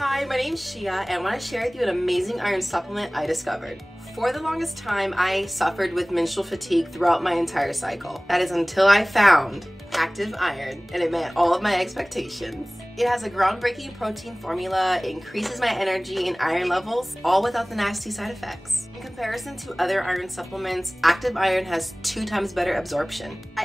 Hi, my name's Shia and I want to share with you an amazing iron supplement I discovered. For the longest time, I suffered with menstrual fatigue throughout my entire cycle. That is until I found Active Iron and it met all of my expectations. It has a groundbreaking protein formula, increases my energy and iron levels, all without the nasty side effects. In comparison to other iron supplements, Active Iron has two times better absorption. I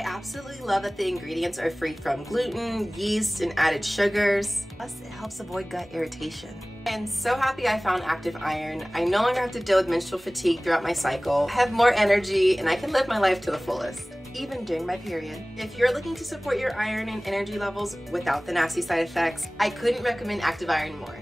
absolutely love that the ingredients are free from gluten, yeast, and added sugars. Plus, it helps avoid gut irritation. And so happy I found Active Iron. I no longer have to deal with menstrual fatigue throughout my cycle. I have more energy and I can live my life to the fullest even during my period. If you're looking to support your iron and energy levels without the nasty side effects, I couldn't recommend Active Iron more.